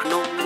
ភ្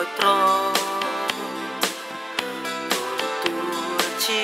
ឲ្យត្រង់ទូជី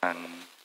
វិតដែលព្រះគ្រីស្ទឲ្យយើង។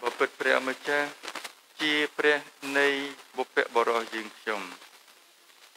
បពិតព្រះម្ចាស់ជាព្រះនៃបុព្វបុរសយើងខ្ញុំ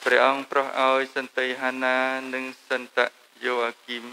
ព្រះអង្គប្រោះឲ្យសន្តិហាណានិងសន្តយោអាគីម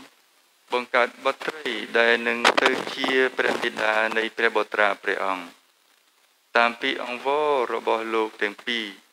បង្កើតបុត្រីដែលនឹងទៅជាព្រះបិតានៃព្រះបុត្រាព្រះអង្គតាមពីអង្វររបស់លោកទាំងពីរ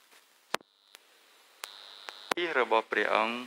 ពីរបស់ព្រះអង្គ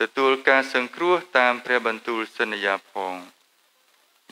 ទទួលការសង្គ្រោះតាមព្រះបន្ទូលសន្យាផង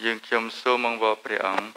យើងខ្ញុំសូមអង្វរព្រះអង្គ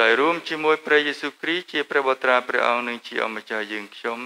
ដោយរួមជាមួយព្រះយេស៊ូវគ្រីស្ទជាព្រះបុត្រាព្រះអង្គនិងជាអម្ចាស់យើងខ្ញុំ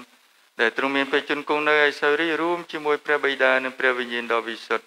ដែលទ្រង់មានព្រះជន្មគង់នៅឯសារីរួមជាមួយព្រះបិតានិងព្រះវិញ្ញាណដ៏វិសុទ្ធ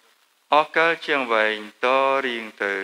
អស់កលជាងវែងតរៀងទៅ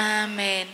អាមែន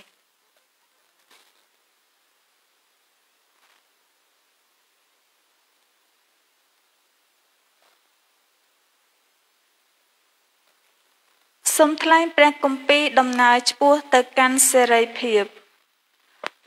សូមថ្លែងព្រះគម្ពីរដំណើរឆ្ពោះទៅកាន់សេរីភាព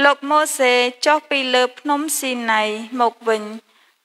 លោកម៉ូសេចុះពីលើភ្នំស៊ីណៃមកវិញ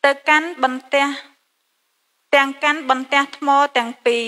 ទៅកាន់បន្ទះទាំងកាន់បន្ទះថ្មទាំងពីរ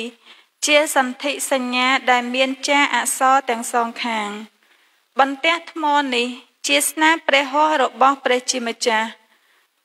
ជាសន្ធិសញ្ញាដែលមានចាអក្សរទាំងសងខាង បន្ទះថ្មនេះ ជាស្នាព្រះហស្ថរបស់ព្រះជាម្ចាស់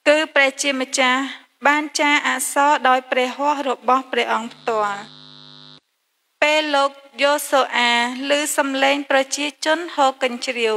គឺព្រះជាម្ចាស់បានចាអក្សរដោយព្រះហស្ថរបស់ព្រះអង្គផ្ទាល់ ពេលលោកយ៉ូសូអាឮសំឡេងប្រជាជនហូរកញ្ជ្រៀវ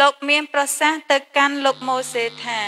លោកមានប្រសាសន៍ទៅកាន់លោកម៉ូសេថា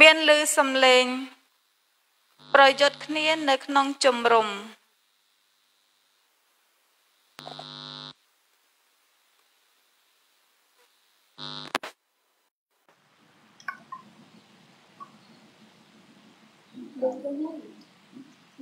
មានឮសំឡេងប្រយុទ្ធគ្នានៅក្នុងជំរំ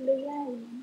លឺហើយលោ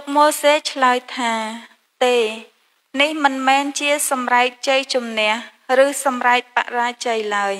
កម៉ូសេឆ្លើយថា ទេ នេះមិនមែនជាសម្រែកជ័យជំនះឬសម្រែកបរាជ័យឡើយ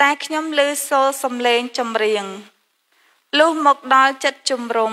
តែខ្ញុំឮសូរសំឡេងចម្រៀងលុះមកដល់ចិត្តជំរំ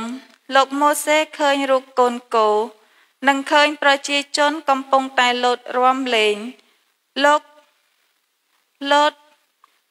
លោកម៉ូសេឃើញរូបកូនគោនិងឃើញប្រជាជនកំពុងតែលោតរាំលេង លោកលោត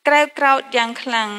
ក្រៅក្រោតយ៉ាងខ្លាំង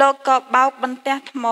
លោកក៏បោកបន្ទះថ្ម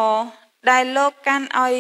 ដែលលោកកាន់ឲ្យ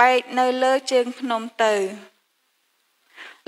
បែកនៅលើជើងភ្នំទៅ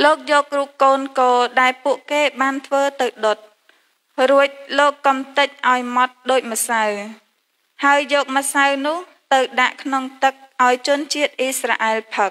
លោកយករូបកូនកោដែលពួកគេបានធ្វើទៅដុតរួចលោកកំទេចឲ្យម៉ត់ដូចម្សៅហើយយកម្សៅនោះទៅដាក់ក្នុងទឹកឲ្យជនជាតិអ៊ីស្រាអែលផឹក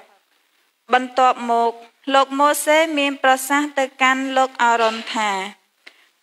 បន្ទាប់មកលោកម៉ូសេមានប្រសាសន៍ទៅកាន់លោកអារ៉ុនថា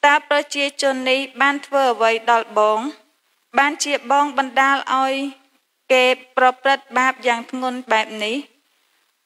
តើប្រជាជននេះបានធ្វើអ្វីដល់បង បានជាបងបណ្ដាលឲ្យ គេប្រព្រឹត្តបាបយ៉ាងធ្ងន់បែបនេះ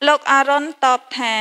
លោកអារ៉ុនតបថា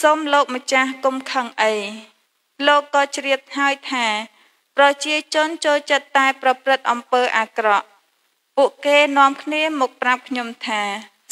សូមលោកម្ចាស់គុំខឹងអីលោកក៏ជ្រាបហើយថា ប្រជាជនចូលចិត្តតែប្រព្រឹត្តអំពើអាក្រក់ពួកគេនាំគ្នាមកប្រាប់ខ្ញុំថា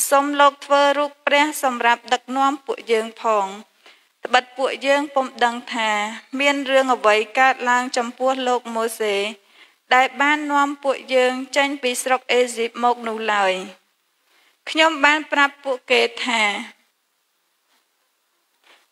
សូមលោកធ្វើរូបព្រះសម្រាប់ដឹកនាំពួកយើងផងត្បិតពួកយើងពុំដឹងថា មានរឿងអ្វីកើតឡើងចំពោះលោកម៉ូសេ ដែលបាននាំពួកយើងចេញពីស្រុកអេស៊ីបមកនោះឡើយខ្ញុំបានប្រាប់ពួកគេថា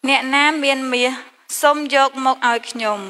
អ្នកណាមានមាសសូមយកមកឲ្យខ្ញុំ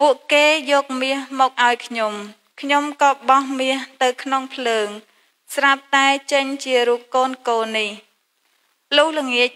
ពួកគេយកមាសមកឲ្យខ្ញុំខ្ញុំក៏បោះមាសទៅក្នុងភ្លើង ស្រាប់តែចេញជារូបកូនកូននេះលុះល្ងាច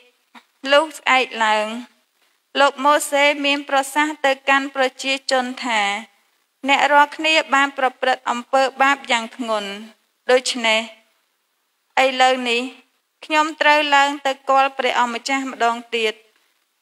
លុះស្អែកឡើង លោកម៉ូសេមានប្រសាសន៍ទៅកាន់ប្រជាជនថា អ្នករាល់គ្នាបានប្រព្រឹត្តអំពើបាបយ៉ាងធ្ងន់ដូច្នេះឥឡូវនេះខ្ញុំត្រូវឡើងទៅគាល់ព្រះអម្ចាស់ម្ដងទៀត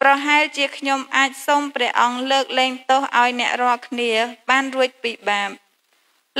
ប្រហែលជាខ្ញុំអាចសុំព្រះអង្គលើកលែងទោសឲ្យអ្នករាល់គ្នាបានរួចពីបាប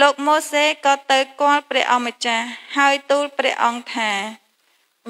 លោកម៉ូសេក៏ទៅគាល់ព្រះអម្ចាស់ហើយទូលព្រះអង្គថា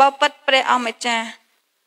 បបិទ្ធព្រះអម្ចាស់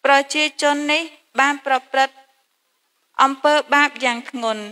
ប្រជាជននេះបានប្រព្រឹត្តអំពើបាបយ៉ាងធ្ងន់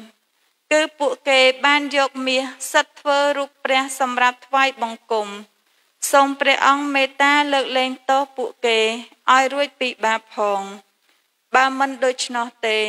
គឺពួកគេបានយកមាសសិតធ្វើរូបព្រះសម្រាប់ថ្វាយបង្គំសូមព្រះអង្គមេត្តាលើកលែងទោសពួកគេឲ្យរួចពីបាបផងបើមិនដូច្នោះទេ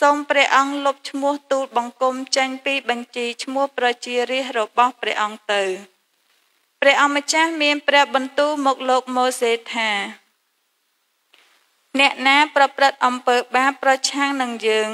សូមព្រះអង្គលុបឈ្មោះទូលបង្គំចេញពីបញ្ជីឈ្មោះប្រជារាស្ត្ររបស់ព្រះអង្គទៅព្រះអម្ចាស់មានព្រះបន្ទូលមកលោកម៉ូសេថាអ្នកណាប្រព្រឹត្តអំពើបាបប្រឆាំងនឹងយើង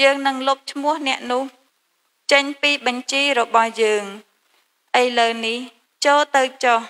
យើងនឹងលុបឈ្មោះអ្នកនោះ ចេញពីបញ្ជីរបស់យើងឥឡូវនេះចូលទៅចុះ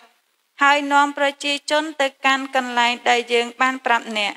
ហើយនាំប្រជាជនទៅកាន់កន្លែងដែលយើងបានប្រាប់អ្នក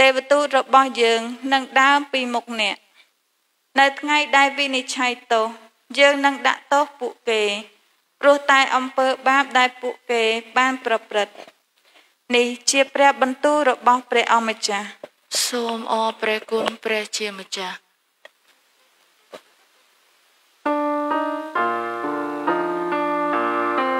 ទេវទូតរបស់យើងនឹងដើរពីមុខអ្នកនៅថ្ងៃដែលវិនិច្ឆ័យទោសយើងនឹងដាក់ទោសពួកគេព្រោះតែអំពើបាបដែលពួកគេបានប្រព្រឹត្តនេះជាព្រះបន្ទូលរបស់ព្រះអម្ចាស់សូមអរព្រះគុណព្រះជាម្ចាស់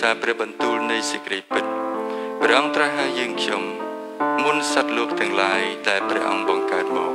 សារព្រះបន្ទូលនៃសេចក្តីពិតព្រះអង្គត្រាស់ហៅយើងខ្ញុំមុនសត្វលោកទាំងឡាយដែលព្រះអង្គបង្កើតមក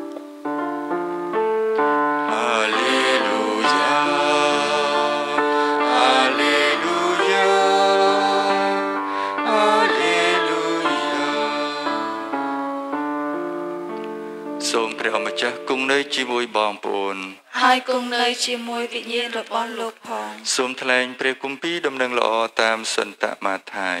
សូមព្រះអម្ចាស់គង់នៅជាមួយបងប្អូន ហើយគង់នៅជាមួយវិញ្ញាណរបស់លោកផងសូមថ្លែងព្រះគម្ពីរដំណឹងល្អតាមសន្តមាថាយ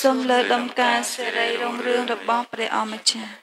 សូមលើដំការសេរីរុងរឿងរបស់ព្រះអម្ចាស់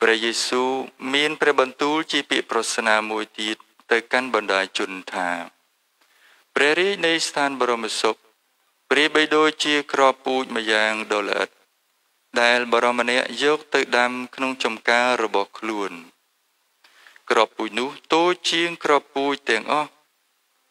ព្រះយេស៊ូវមានព្រះបន្ទូលជាពាក្យប្រស្នាមួយទៀតទៅកាន់បណ្ដាជនថាព្រះរាជនៃស្ថានបរមសុខព្រាបបីដូចជាក្របពូជម្យ៉ាងដ៏ល្អិតដែលបរមម្នាក់យកទៅដាំក្នុងចំការរបស់ខ្លួន ក្របពូជនោះតូចជាងក្របពូជទាំងអស់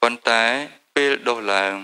ប៉ុន្តែពេលដុះឡើង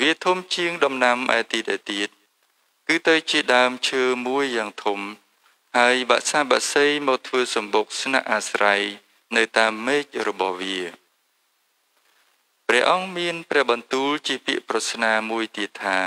វាធំជាងដំណាំឯទៀតឯទៀតគឺទៅជាដើមឈើមួយយ៉ាងធំ ហើយបាក់សាបាក់សីមកធ្វើសម្បុកស្នាក់អាស្រ័យនៅតាមមេឃរបស់វាព្រះអង្គមានព្រះបន្ទូលជាពាក្យប្រស្នាមួយទៀតថា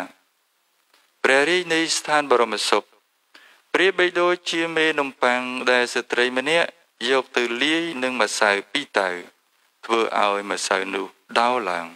ព្រះរាជនៃស្ថានបរមសុខប្រៀបបីដូចជាមេនំប៉័ងដែលស្ត្រីម្នាក់ យកទៅលាយនឹងម្សៅពីរតៅធ្វើឲ្យម្សៅនោះដោឡើង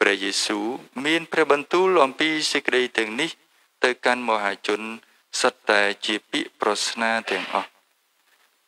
ព្រះយេស៊ូវមានព្រះបន្ទូលអំពីសេចក្តីទាំងនេះ ទៅកាន់មហាជនសុទ្ធតែជាពាក្យប្រស្នាទាំងអស់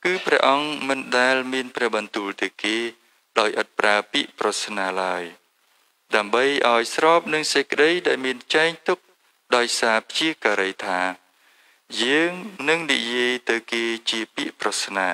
គឺព្រះអង្គមិនដែលមានព្រះបន្ទូលទៅគេដោយឥតប្រើពាក្យប្រស្នាឡើយដើម្បីឲ្យស្របនឹងសេចក្តីដែលមានចែងទុកដោយសារព្យាការីថា យើងនឹងនិយាយទៅគេជាពាក្យប្រស្នា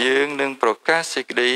យើងនឹងប្រកាសសេចក្តី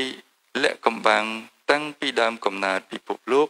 លាក់កំបាំងតាំងពីដើមកំណើតពិភពលោក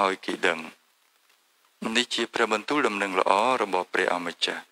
ឲ្យគេដឹងនេះជាព្រះបន្ទូលដំណឹងល្អរបស់ព្រះអម្ចាស់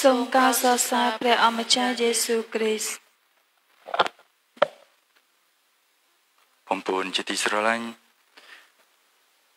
សូមការសរសើរព្រះអម្ចាស់យេស៊ូវគ្រីស្ទបងប្អូនជាទីស្រឡាញ់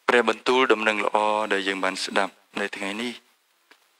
ព្រះបន្ទូលដំណឹងល្អដែលយើងបានស្ដាប់នៅថ្ងៃនេះ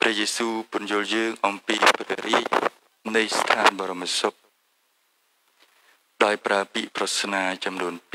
ព្រះយេស៊ូវពន្យល់យើងអំពីព្រះរាជនៃស្ថានបរមសុខដោយប្រើពាក្យប្រស្នាចំនួន2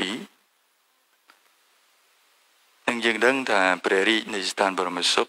នឹងយើងដឹងថាព្រះរាជនៃស្ថានបរមសុខ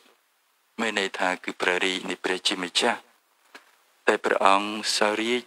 មានន័យថាគឺព្រះរាជនៃព្រះជាម្ចាស់តែព្រះអង្គសោរាជ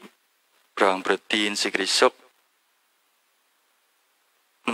ប្រងប្រទានសេចក្តីសុខ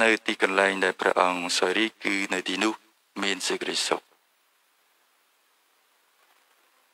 នៅទីកន្លែងដែលព្រះអង្គសោរាជគឺនៅទីនោះមានសេចក្តីសុខ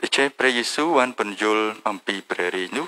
ដូច្នេះព្រះយេស៊ូវបានបញ្យល់អំពីព្រះរាជនោះ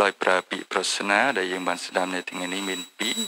ដោយប្រើពាក្យប្រស្នាដែលយើងបានស្ដាប់នៅថ្ងៃនេះមានពីរ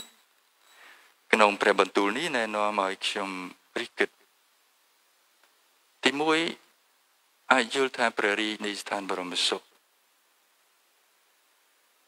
ក្នុងព្រះបន្ទូលនេះណែនាំឲ្យខ្ញុំរិះគិតទី1អាចយល់ថាព្រះរាជនៃស្ថានបរមសុខ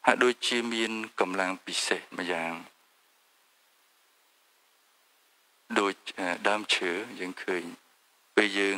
ហាក់ដូចជាមានកម្លាំងពិសេសម្យ៉ាងដូចដើមឈើយើងឃើញពេលយើង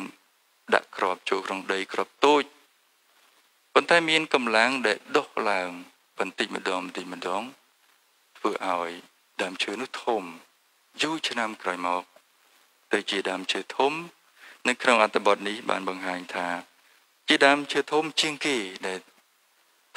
ដាក់ក្របចូលក្នុងដីក្របតូចប៉ុន្តែមានកម្លាំងដែលដុះឡើងបន្តិចម្ដងបន្តិចម្ដងធ្វើឲ្យដើមឈើនោះធំយូរឆ្នាំក្រោយមកទៅជាដើមឈើធំ នៅក្នុងអត្ថបទនេះបានបង្ហាញថា ជាដើមឈើធំជាងគេដែល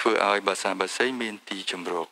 ធ្វើឲ្យបាសាបាសីមានទីជម្រក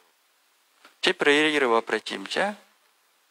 ជាព្រះរាជរបស់ព្រះជាម្ចាស់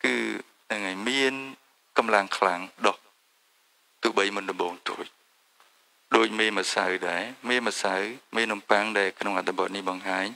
គឺនឹងឲ្យមានកម្លាំងខ្លាំងដោះទោះបីមិនដំបងទួច ដូចមេម្សៅដែរមេម្សៅមេនំប៉័ងដែលក្នុងអត្ថបទនេះបង្ហាញ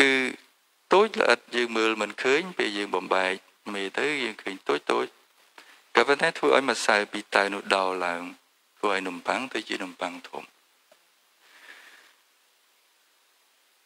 គឺតូចល្អិតយើងមើលមិនឃើញពេលយើងបំបែកមេទៅយើងឃើញតូចតូចក៏ប៉ុន្តែធ្វើឲ្យម្សៅពីតៅនោះដោឡើងធ្វើឲ្យនំប៉័ងទៅជានំប៉័ងធំ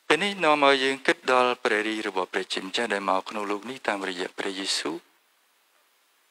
ពេលនេះនាំឲ្យយើងគិតដល់ព្រះរីរបស់ព្រះជាម្ចាស់ដែលមកក្នុងលោកនេះតាមរយៈព្រះយេស៊ូវ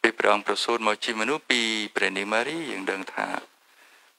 ពេលព្រះអង្គប្រសូតមកជាមនុស្សពីព្រះនាងម៉ារីយើងដឹងថា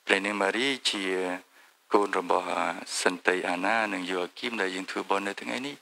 ព្រះនាងម៉ារីជាកូនរបស់សន្តិអាណានិងយូអាគីមដែលយើងធ្វើបុណ្យនៅថ្ងៃនេះ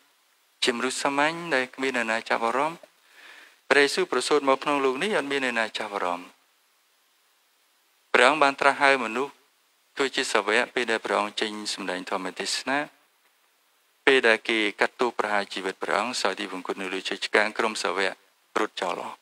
ជាមនុស្សសាមញ្ញដែលគ្មានអ្នកណាចាប់អារម្មណ៍ព្រះយេស៊ូវប្រសូតមកក្នុងលោកនេះអត់មានអ្នកណាចាប់អារម្មណ៍ព្រះអង្គបានត្រាស់ហៅមនុស្សធ្វើជាសាវកពេលដែលព្រះអង្គចេញសម្ដែងធម្មទេសនាពេលដែលគេកាត់ទោសប្រហារជីវិតព្រះអង្គសោយទីវង្គតនៅលើជ័យឆ្កាងក្រុមសាវករត់ចោលអស់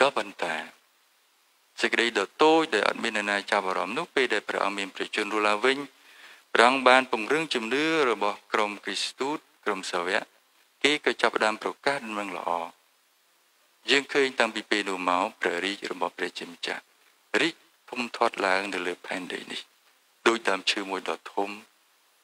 ក៏ប៉ុន្តែ សេចក្តីដ៏តូចដែលអត់មានអ្នកណាចាប់អារម្មណ៍នោះពេលដែលព្រះអង្គមានប្រជជនរស់ឡើងវិញព្រះអង្គបានពង្រឹងជំនឿរបស់ក្រុមគ្រីស្ទូតក្រុមសាវកគេក៏ចាប់ផ្ដើមប្រកាសដំណឹងល្អយើងឃើញតាំងពីពេលនោះមកព្រះរាជរបស់ព្រះជាម្ចាស់រាជធំធាត់ឡើងនៅលើផែនដីនេះដោយតាមឈើមួយដ៏ធំ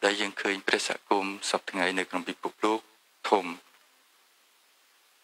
ដែលយើងឃើញព្រះសកុមសពថ្ងៃនៅក្នុងពិភពលោកធំ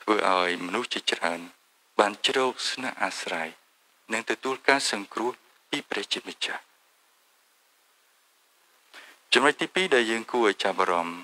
ធ្វើឲ្យមនុស្សជាច្រើនបានជ្រោកស្នាក់អាស្រ័យ និងទទួលការសង្គ្រោះពីព្រះជាម្ចាស់ចំណុចទី2ដែលយើងគួរឲ្យចាប់អារម្មណ៍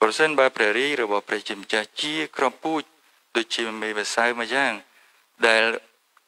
ប្រសិនបើព្រះរាជរបស់ព្រះជាម្ចាស់ជាក្របពូជដូចជាមេវសៅមួយយ៉ាង ដែល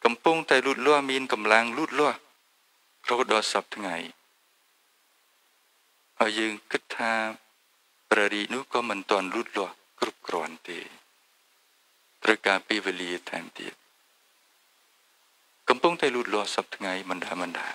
កំពុងតែលូតលាស់មានកម្លាំងលូតលាស់រហូតដល់សពថ្ងៃហើយយើងគិតថាព្រះរាជនោះក៏មិនទាន់លូតលាស់គ្រប់គ្រាន់ទេត្រូវការពេលវេលាថែមទៀត កំពុងតែលូតលាស់សពថ្ងៃមិនដាមិនដា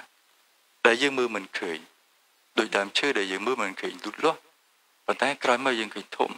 ដែលយើងមើលមិនឃើញដោយដើមឈើដែលយើងមើលមិនឃើញលូតលាស់ប៉ុន្តែក្រោយមកយើងឃើញធំ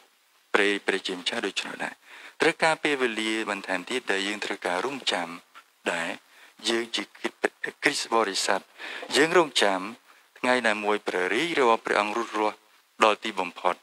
ព្រៃព្រះជាម្ចាស់ដូចនោះដែរត្រូវការពេលវេលាបន្ថែមទៀតដែលយើងត្រូវការរងចាំដែរយើងជាគ្រីស្ទបរិស័ទយើងរងចាំថ្ងៃណាមួយព្រះរាជរបស់ព្រះអង្គរុតរស់ដល់ទីបំផុត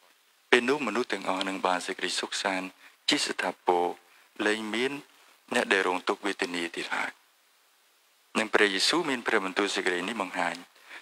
ពេលនោះមនុស្សទាំងអស់នឹងបានសេចក្តីសុខសាន្តជាស្ថាពរលែងមានអ្នកដែលរងទុក្ខវេទនាទៀតហើយ នឹងព្រះយេស៊ូវមានព្រះបន្ទូលសេចក្តីនេះបង្ហាញ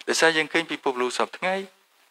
ដោយសារយើងឃើញពិភពលោកសពថ្ងៃ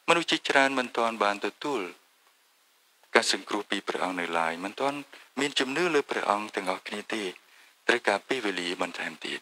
មនុស្សជាច្រើនមិនទាន់បានទទួលការសង្គ្រោះពីព្រះអង្គនៅឡើយមិនទាន់មានជំនឿលើព្រះអង្គទាំងអស់គ្នាទេត្រូវការពេលវេលាបន្ថែមទៀត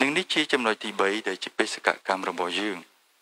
និងនេះជាចំណុចទី3ដែលជាបេសកកម្មរបស់យើង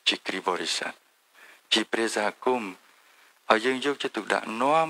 ជាគ្រីបរិស័ទជាព្រះសហគមន៍ឲ្យយើងយកចិត្តទុកដាក់នាំ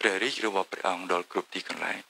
ព្រះរាជរបស់ព្រះអង្គដល់គ្រប់ទីកន្លែង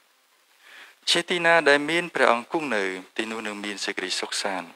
ជាទីណាដែលមានព្រះអង្គគង់នៅ ទីនោះនឹងមានសេចក្តីសុខសាន្ត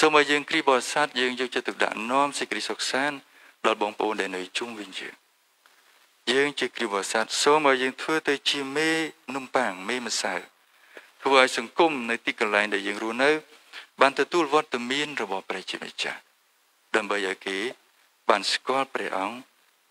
សូមឲ្យយើងគ្រីបរិស័ទយើងយកចិត្តទុកដាក់នាំសេចក្តីសុខសាន្តដល់បងប្អូនដែលនៅជុំវិញយើងយើងជាគ្រីបរិស័ទសូមឲ្យយើងធ្វើទៅជាមេនំប៉័ងមេម្សៅធ្វើឲ្យសង្គមនៅទីកន្លែងដែលយើងរស់នៅ បានទទួលវត្តមានរបស់ព្រះជាម្ចាស់ដើម្បីឲ្យគេ បានស្គាល់ព្រះអង្គ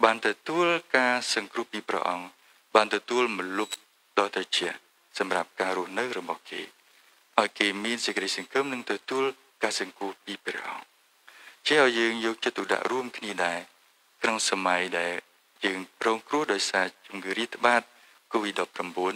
បានទទួលការសង្គ្រោះពីព្រះអង្គបានទទួលមលុបដ៏ត្រជាក់ សម្រាប់ការរស់នៅរបស់គេឲ្យគេមានសេចក្តីសង្ឃឹមនិងទទួលការសង្គ្រោះពីព្រះអង្គជាឲ្យយើងយកចិត្តទុកដាក់រួមគ្នាដែរក្នុងសម័យដែលយើងប្រងគ្រោះដោយសារជំងឺរាតត្បាត COVID-19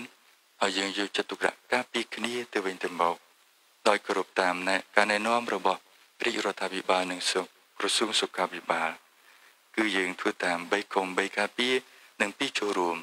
ឲ្យយើងយកចិត្តទុកដាក់ការពារគ្នាទៅវិញទៅមកដោយគោរពតាមការណែនាំរបស់រាជរដ្ឋាភិបាលនិងសុខក្រសួងសុខាភិបាល គឺយើងធ្វើតាម3កុំ3ការពារនិង2ចូលរួម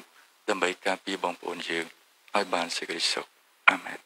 ដើម្បីការពារបងប្អូនយើង ឲ្យបានសេចក្តីសុខអាមែន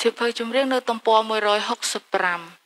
សិភៅចម្រៀងនៅទំព័រ165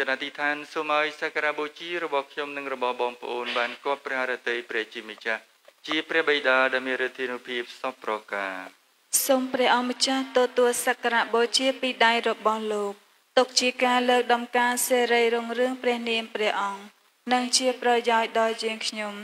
ចិត្តអធិដ្ឋានសូមឲ្យសក្ការៈបូជារបស់ខ្ញុំនិងរបស់បងប្អូនបានគប់ព្រះរតីព្រះជាម្ចាស់ជាព្រះបិតាដែលមានឫទ្ធានុភាពសពប្រការសូមព្រះអង្គម្ចាស់ទទួលសក្ការៈបូជាពីដៃរបស់លោកទុកជាការលើកដំកើងសេរីរុងរឿងព្រះនាមព្រះអង្គនិងជាប្រយោជន៍ដល់យើងខ្ញុំ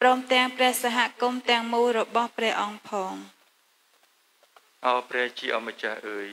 ព្រមទាំងព្រះសហគមន៍ទាំងមូលរបស់ព្រះអង្គផងអោព្រះជាអម្ចាស់អើយ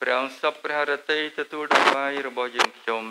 ព្រះអង្គសពព្រះរតីទទួលថ្វាយរបស់យើងខ្ញុំ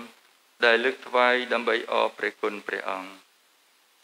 ដែលលើកថ្វាយដើម្បីអរព្រះគុណព្រះអង្គ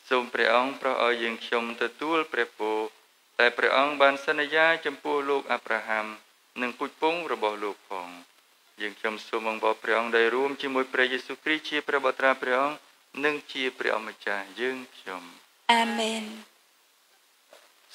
សូសូមព្រះអង្គប្រោះឲ្យយើងខ្ញុំទទួលព្រះពរតែព្រះអង្គបានសន្យាចំពោះលោកអាប់រ៉ាហាំនិងពូជពងរបស់លោកផងយើងខ្ញុំសូមអង្វរព្រះអង្គដែលរួមជាមួយព្រះយេស៊ូវគ្រីស្ទជាព្រះបត្រាព្រះអង្គនិងជាព្រះអម្ចាស់យើងខ្ញុំអាមែន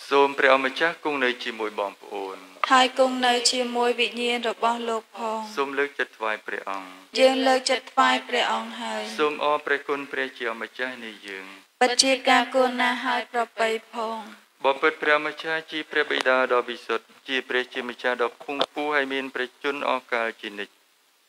សូមព្រះអម្ចាស់គង់នៅជាមួយបងប្អូន ហើយគង់នៅជាមួយវិញ្ញាណរបស់លោកផងសូមលើកចិត្តថ្វាយព្រះអង្គយើងលើកចិត្តថ្វាយព្រះអង្គហើយសូមអរព្រះគុណព្រះជាអម្ចាស់នៃយើងពិតជាការគួរណាស់ហើយប្របីផងបបិទ្ធព្រះម្ចាស់ជាព្រះបិតាដ៏វិសុទ្ធជាព្រះជាម្ចាស់ដ៏ខ្ពង់ខ្ពស់ហើយមានព្រះជន្មអកាលជានិច្ច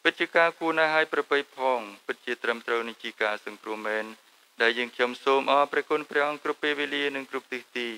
ពិតជាការគួរណាស់ហើយប្របីផងពិតជាត្រឹមត្រូវនឹងជាការសង្គ្រោះមែនដែលយើងខ្ញុំសូមអរព្រះគុណព្រះអង្គគ្រប់ពេលវេលានិងគ្រប់ទិសទី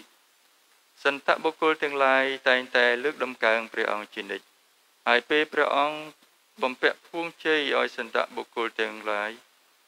សន្តបុគ្គលទាំងឡាយតែងតែលើកដំកើងព្រះអង្គជានិច្ចហើយពេលព្រះអង្គបំពាក់ភួងជ័យឲ្យសន្តបុគ្គលទាំងឡាយ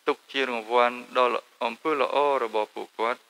ទុកជារង្វាន់ដល់អំពើល្អរបស់ពួកគាត់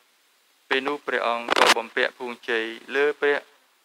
ពេលនោះព្រះអង្គក៏បំពាក់ភួងជ័យលើព្រះ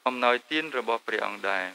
អំណោយទានរបស់ព្រះអង្គដែរ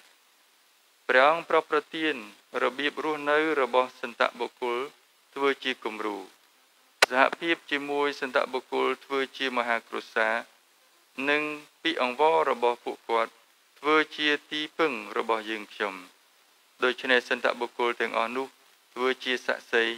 ព្រះអង្គប្រប្រទានរបៀបរស់នៅរបស់សន្តបុគ្គលធ្វើជាគំរូសហភាពជាមួយសន្តបុគ្គលធ្វើជាមហាគ្រួសារ និងពីអង្វររបស់ពួកគាត់ធ្វើជាទីពឹងរបស់យើងខ្ញុំដូច្នេះសន្តបុគ្គលទាំងអស់នោះធ្វើជាស័ក្តិសិទ្ធិ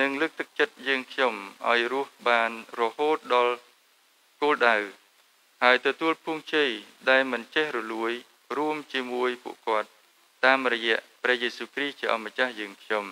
និងលើកទឹកចិត្តយើងខ្ញុំឲ្យរស់បានរហូតដល់គោលដៅហើយទទួលពងជ័យដែលមិនចេះរលួយ រួមជាមួយពួកគាត់តាមរយៈព្រះយេស៊ូវគ្រីស្ទជាអម្ចាស់យើងខ្ញុំ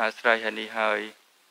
អាស្រ័យហើយនេះហើយ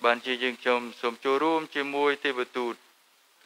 បានជាយើងខ្ញុំសូមចូលរួមជាមួយទេវទូត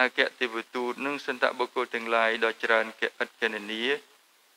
អគ្គទេវទូតនិងសន្តបុគ្គលទាំងឡាយដ៏ច្រើនកិឥតកណនី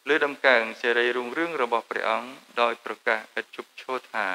លើដំកើងសេរីរុងរឿងរបស់ព្រះអង្គដោយប្រកាសឥតជប់ឈរថា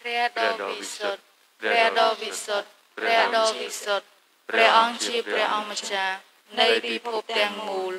ព្រះដ៏វិសុទ្ធព្រះដ៏វិសុទ្ធព្រះដ៏វិសុទ្ធព្រះអង្គជាព្រះអង្គម្ចាស់នៃពិភពទាំងមូល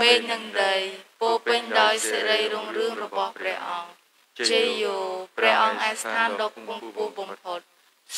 មេឃនិងដីពោពេញដោយសេរីរុងរឿងរបស់ព្រះអង្គជ័យយោព្រះអង្គឯស្ថានដ៏ខ្ពង់ខ្ពស់បំផុត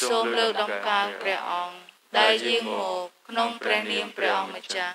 សូមលើកដំកើងព្រះអង្គ ដែលយាងមកក្នុងព្រះនាមព្រះអង្គម្ចាស់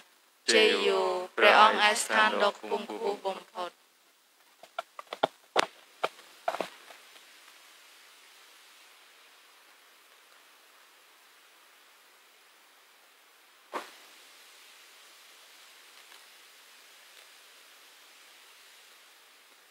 ជ័យយោព្រះអង្គឯស្ថានដ៏ខ្ពង់ខ្ពស់បំផុត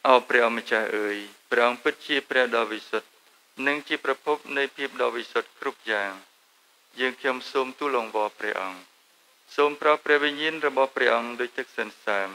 អោព្រះអម្ចាស់អើយព្រះអង្គពិតជាព្រះដ៏វិសុទ្ធនិងជាប្រភពនៃភាពដ៏វិសុទ្ធគ្រប់យ៉ាង យើងខ្ញុំសូមទូលអង្វរព្រះអង្គសូមប្រោសព្រះវិញ្ញាណរបស់ព្រះអង្គដោយទឹកសន្សាម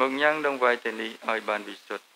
មកញ៉ាំងដងវាយទាំងនេះឲ្យបានវិសុទ្ធ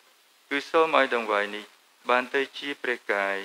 គឺសូមឲ្យដងវាយនេះ បានទៅជាព្រះកាយ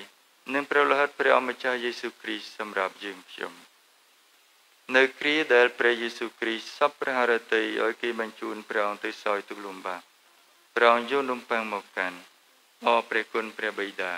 និងព្រះលោហិតព្រះអម្ចាស់យេស៊ូវគ្រីស្ទសម្រាប់យើងខ្ញុំនៅគ្រាដែលព្រះយេស៊ូវគ្រីស្ទសពព្រះハរតីឲ្យគេបញ្ជូនព្រះអង្គទៅសោយទុកលំបាកព្រះអង្គយកនំប៉័ងមកកាន់អរព្រះគុណព្រះបិតា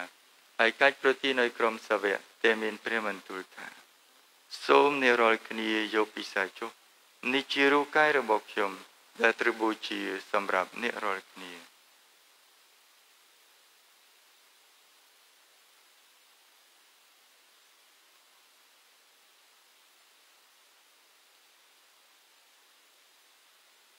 ហើយកាច់ប្រទានឲ្យក្រុមសាវកតែមានព្រះបន្ទូលថា សូមអ្នករាល់គ្នាយកពិសាចុះនេះជារូបកាយរបស់ខ្ញុំ ដែលត្រូវបូជាសម្រាប់អ្នករាល់គ្នា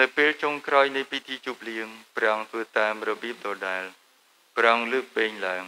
នៅពេលចុងក្រោយនៃពិធីជប់លៀងព្រះអង្គធ្វើតាមរបៀបដដែលព្រះអង្គលើកពេងឡើង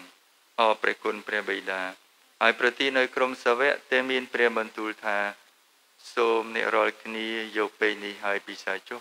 អរព្រះគុណព្រះបិតា ហើយប្រទានឲ្យក្រុមសាវកតែមានព្រះបន្ទូលថា សូមអ្នករាល់គ្នាយកពេងនេះហើយពិសាចុះ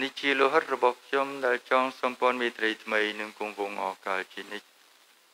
នេះជាលោហិតរបស់ខ្ញុំដែលចងសម្ព័ន្ធមេត្រីថ្មីនឹងគង់វង្សអកាលជានិច្ច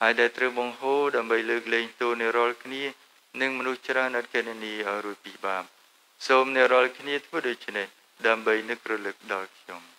ហើយដែលត្រូវបង្ហូរដើម្បីលើកលែងទោសអ្នករាល់គ្នានិងមនុស្សច្រើនអត់កេណនីឲ្យរួចពីបាបសូមអ្នករាល់គ្នាធ្វើដូច្នេះដើម្បីនឹករលឹកដល់ខ្ញុំ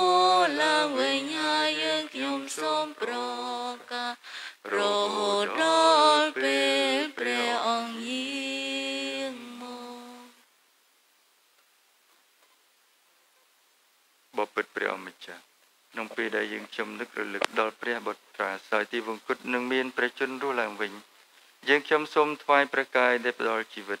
ខ្ញុំសូមថ្វាយព្រះកាយដែលផ្ដល់ជីវិត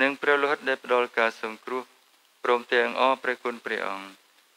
និងព្រះលោហិតដែលផ្ដល់ការសង្គ្រោះព្រមទាំងអរព្រះគុណព្រះអង្គ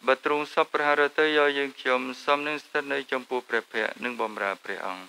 បើទ្រង់សពប្រហារទៅយកយើងខ្ញុំសំនឹងស្ថិតនៅចំពោះព្រះភ័ក្ត្រនិងបម្រើព្រះអង្គ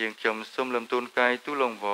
យើងខ្ញុំសូមលំទូនកាយទូលងវ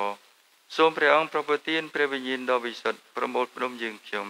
សូមព្រះអង្គប្រពទានព្រះវិញ្ញាណដ៏វិសុទ្ធប្រមូលផ្ដុំយើងខ្ញុំ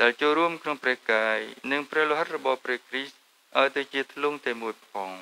ដែលចូលរួមក្នុងព្រះកាយនិងព្រះលោហិតរបស់ព្រះគ្រីស្ទឲ្យទៅជាធ្លុងតែមួយផង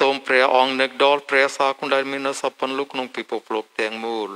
សូមព្រះអង្គនឹកដល់ព្រះសាគុណដែលមាននៅសពនលោកក្នុងពិភពលោកទាំងមូល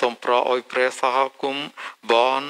សូមប្រោឲ្យព្រះសហគមន៍បាន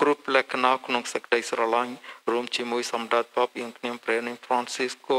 គ្រប់លក្ខណៈក្នុងសេចក្តីស្រឡាញ់រួមជាមួយសម្ដេចបបអៀងខ្ញុំព្រះនាង Francisco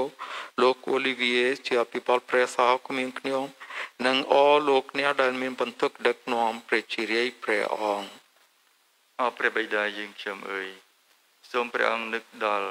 លោក Olivier ជាអភិបាលព្រះសហគមន៍អៀងខ្ញុំនិងអរលោកអ្នកដែលមានបន្ទុកដឹកនាំព្រះជារាយព្រះអង្គអរព្រះបិតាយើងខ្ញុំអើយសូមព្រះអង្គនឹកដល់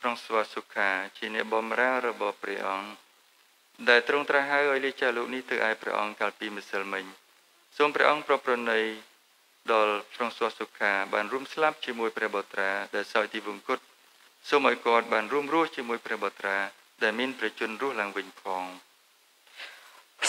ប្រងស្វាសុខាជាអ្នកបម្រើរបស់ព្រះអង្គ ដែលទ្រង់ត្រាស់ហៅឲ្យលេចាលោកនេះទៅឯព្រះអង្គកាលពីម្សិលមិញសូមព្រះអង្គប្រប្រណីដល់ប្រងស្វាសុខាបានរួមស្លាប់ជាមួយព្រះបុត្រាដែលសោយទីវង្គតសូមឲ្យគាត់បានរួមរស់ជាមួយព្រះបុត្រាដែលមានព្រះជន្មរស់ឡើងវិញផង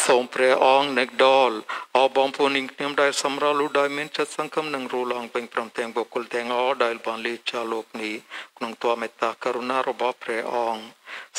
សូមព្រះអង្គនឹកដល់អបបងប្អូននាងខ្ញុំដែលសម្រាប់លុដោយមានចិត្តសង្ឃឹមនិងរੂឡងពេញព្រមទាំងបុគ្គលទាំងអស់ដែលបានលីចាលោកនេះក្នុងទមេត្តាករុណារបស់ព្រះអង្គ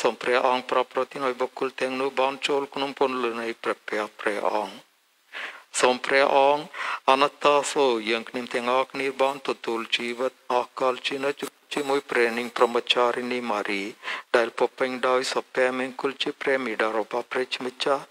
សូមព្រះអង្គប្រប្រទានឲ្យបុគ្គលទាំងនោះបានចូលក្នុងពន្លឺនៃព្រះព្រះអង្គសូមព្រះអង្គអនត្តសូយើងគ្នាទាំងអស់គ្នាបានទទួលជីវិតអកលជានិច្ចជាមួយព្រះនាងព្រហ្មចារិនីម៉ារីដែលពពេញដោយសពែមង្គលជាព្រះមេដារបស់ព្រះជាម្ចាស់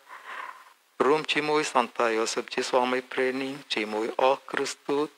រួមជាមួយសន្តាយោសេបជាស្វាមីព្រះនាងជាមួយអស់គ្រីស្ទូស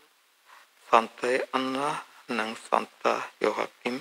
សន្តាអន្នានិងសន្តាយ៉ូហាគីម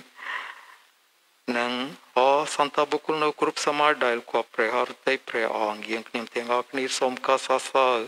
និងអសន្តបុគ្គលនៅគ្រប់សម័យដែលគប់ព្រះហឫទ័យព្រះអង្គយើងខ្ញុំទាំងអស់គ្នាសូមកោតសរសើរ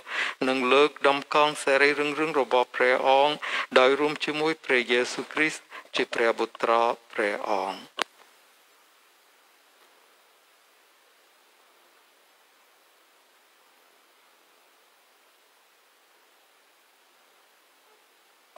និងលើកដំកងសេរីរឹងរឹងរបស់ព្រះអង្គដោយរួមជាមួយព្រះយេស៊ូវគ្រីស្ទជាព្រះបុត្រាព្រះអង្គ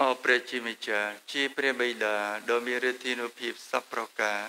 អរព្រះជាម្ចាស់ជាព្រះបិតាដ៏មានឫទ្ធានុភាពសពប្រការ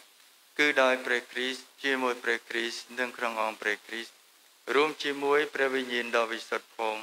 គឺដោយព្រះគ្រីស្ទជាមួយព្រះគ្រីស្ទនិងក្នុងអង្គព្រះគ្រីស្ទរួមជាមួយព្រះវិញ្ញាណដ៏វិសុទ្ធផង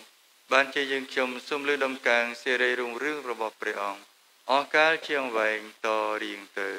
បានជាយើងខ្ញុំសូមលើដំកើងសេរីរុងរឿងរបស់ព្រះអង្គអរកាលជាងវែងតរៀងទៅ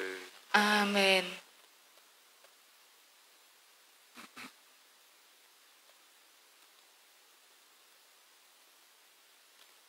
អាមែន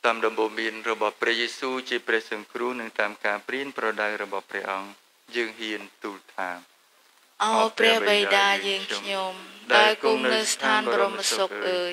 តាមដំបូន្មានរបស់ព្រះយេស៊ូវជាព្រះសង្គ្រោះនិងតាមការព្រានប្រដៅរបស់ព្រះអង្គយើងហ៊ានទូលថាអោព្រះបិតាយើងខ្ញុំដែលគង់នៅស្ថានបរមសុខអើយ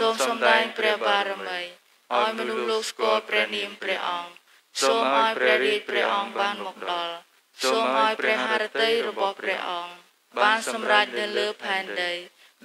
សូមសម្ដែងព្រះបារមីឲ្យមនុស្សលោកស្គាល់ព្រះនាមព្រះអង្គសូមឲ្យព្រះរាជព្រះអង្គបានមកដល់សូមឲ្យព្រះハរតីរបស់ព្រះអង្គបានសម្រេចនៅលើផែនដី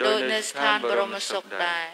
ដោយនៅស្ថានបរមសុខដែរ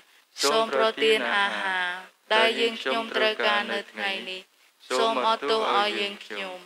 សូមប្រទានអាហារ ដែលយើងខ្ញុំត្រូវការនៅថ្ងៃនេះសូមអត់ទោសឲ្យយើងខ្ញុំ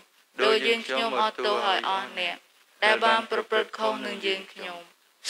ដោយយើងខ្ញុំអត់ទោសឲ្យអស់អ្នកដែលបានប្រព្រឹត្តខុសនឹងយើងខ្ញុំ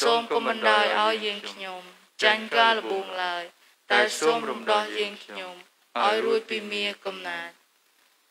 សូមកុំបណ្ដោយឲ្យយើងខ្ញុំចាញ់ការលបងឡើយតែសូមរំដោះយើងខ្ញុំឲ្យរួចពីមាកំណាច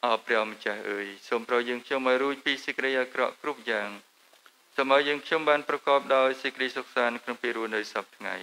អរព្រះម្ចាស់អើយសូមប្រោយើងខ្ញុំឲ្យរួចពីសេចក្តីអាក្រក់គ្រប់យ៉ាងសូមឲ្យយើងខ្ញុំបានប្រកបដោយសេចក្តីសុខសាន្តក្នុងពេលរស់នៅសពថ្ងៃ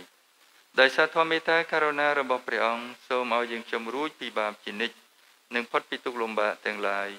ដោយសារធម៌មេត្តាករុណារបស់ព្រះអង្គសូមឲ្យយើងខ្ញុំរួចពីបាបជានិច្ចនិងផុតពីទុក្ខលំបាកទាំងឡាយ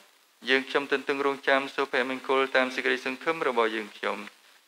យើងខ្ញុំទន្ទឹងរង់ចាំសុភមង្គលតាមសេចក្តីសង្ឃឹមរបស់យើងខ្ញុំ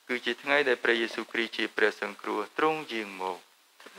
គឺជាថ្ងៃដែលព្រះយេស៊ូវគ្រីស្ទជាព្រះសង្គ្រោះទ្រង់យាងមក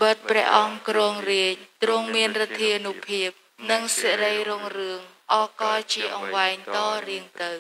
បិទព្រះអង្គគ្រងរាជទ្រង់មានឫទ្ធានុភាព និងសិរីរុងរឿងអកលជាអង្វែងតរៀងទៅ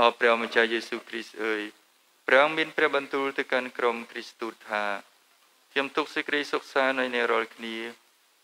អរព្រះម្ចាស់យេស៊ូវគ្រីស្ទអើយព្រះអង្គមានព្រះបន្ទូលទៅកាន់ក្រុមគ្រីស្ទូតថា ខ្ញុំទុកសេចក្តីសុខសាន្តឲ្យអ្នករាល់គ្នា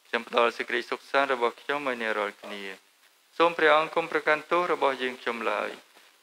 ខ្ញុំផ្ដល់សេចក្តីសុខសាន្តរបស់ខ្ញុំឲ្យអ្នករាល់គ្នាសូមព្រះអង្គគុំប្រកាន់ទោសរបស់យើងខ្ញុំឡើយ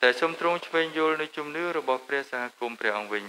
តែសូមទ្រង់ឆ្វេងយល់នៅជំនឿរបស់ព្រះសហគមន៍ព្រះអង្គវិញ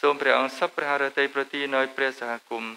សូមព្រះអង្គសពព្រះハរតីប្រទានឲ្យព្រះសហគមន៍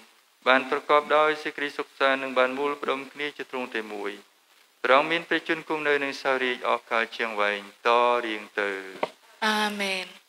បានប្រកបដោយសេចក្តីសុខសាន្តនិងបានមូលផ្ដុំគ្នាជាទ្រង់តែមួយព្រះអង្គមានព្រះជន្មគង់នៅនឹងសារីកអកាលជាងវែងតរៀងទៅអាមែន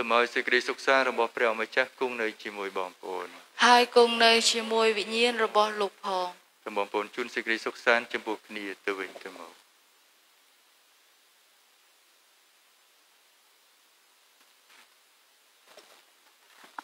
សូមឲ្យសេចក្តីសុខសាន្តរបស់ព្រះម្ចាស់គង់នៅជាមួយបងប្អូនហើយគង់នៅជាមួយវិញ្ញាណរបស់លោកផងសូមបងប្អូនជូនសេចក្តីសុខសាន្តចំពោះគ្នាទៅវិញទៅមក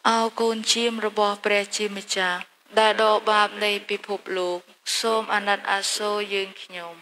អោកូនជាមរបស់ព្រះជាម្ចាស់ដែលដកបាបនៃពិភពលោក សូមអាណិតអាសូរយើងខ្ញុំ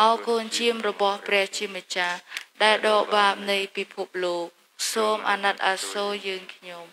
អោកូនជាមរបស់ព្រះជាម្ចាស់ដែលដកបាបនៃពិភពលោក សូមអាណិតអាសូរយើងខ្ញុំ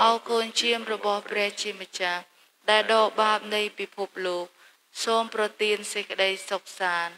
អោកូនជាមរបស់ព្រះជាម្ចាស់ដែលដកបាបនៃពិភពលោក សូមប្រទានសេចក្តីសុខសាន្ត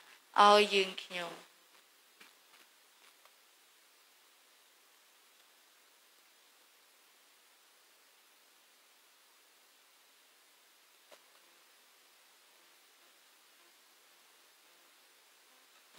ឲ្យយើងខ្ញុំ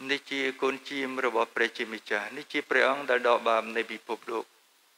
នេះជាកូនជាមរបស់ព្រះជាម្ចាស់នេះជាព្រះអង្គដែលដកបាបនៃពិភពលោក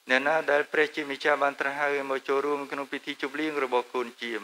អ្នកណាដែលព្រះជាម្ចាស់បានត្រាស់ហៅមកចូលរួមក្នុងពិធីជប់លៀងរបស់កូនជាម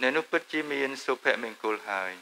អ្នកនោះពិតជាមានសុភមង្គលហើយ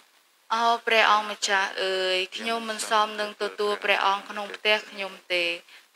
អោព្រះអង្គម្ចាស់អើយខ្ញុំមិនសមនឹងទទួលព្រះអង្គក្នុងផ្ទះខ្ញុំទេ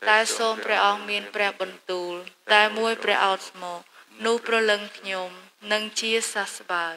តែសូមព្រះអង្គមានព្រះបន្ទូល តែមួយព្រះអោតស្មោនោះប្រលឹងខ្ញុំនឹងជាសះស្បើយ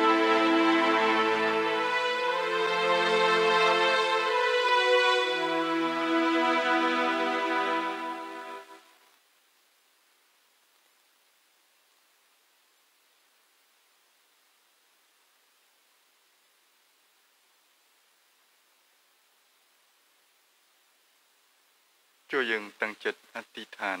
ជួយយើងតាំងចិត្តអធិដ្ឋាន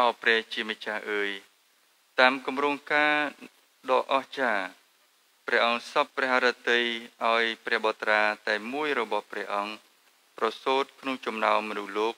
អោព្រះជាម្ចាស់អើយតាមគម្រោងការដ៏អស្ចារ្យព្រះអង្គសពព្រះハរតីឲ្យព្រះបត្រាតែមួយរបស់ព្រះអង្គប្រសូតក្នុងចំណោមមនុស្សលោក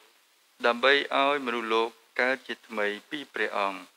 ដើម្បីឲ្យមនុស្សលោកកើតជាថ្មីពីព្រះអង្គ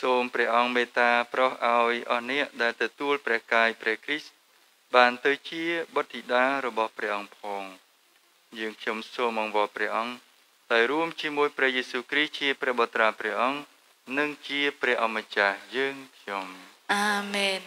សូមព្រះអង្គមេត្តាប្រោសឲ្យអស់អ្នកដែលទទួលព្រះកាយព្រះគ្រីស្ទបានទៅជាបុត្រធីតារបស់ព្រះអង្គផងយើងខ្ញុំសូមអង្វរព្រះអង្គតែរួមជាមួយព្រះយេស៊ូវគ្រីស្ទជាព្រះបុត្រាព្រះអង្គនិងជាព្រះអម្ចាស់យើងខ្ញុំអាមែន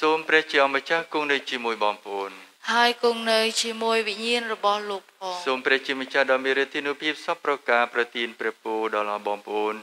សូមព្រះជាអម្ចាស់គង់នៅជាមួយបងប្អូនហើយគង់នៅជាមួយវិញ្ញាណរបស់លោកផងសូមព្រះជាម្ចាស់ដ៏មានឫទ្ធិនុភាពសពប្រការប្រទានព្រះពរដល់បងប្អូន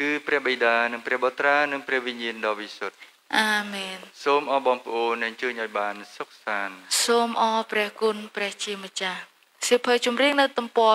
គឺព្រះបិតានិងព្រះបុត្រានិងព្រះវិញ្ញាណដ៏វិសុទ្ធអាមែនសូមអរបងប្អូនអញ្ជើញឲ្យបានសុខសាន្តសូមអរព្រះគុណព្រះជាម្ចាស់សិភើចម្រៀងនៅទំព័រ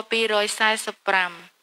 245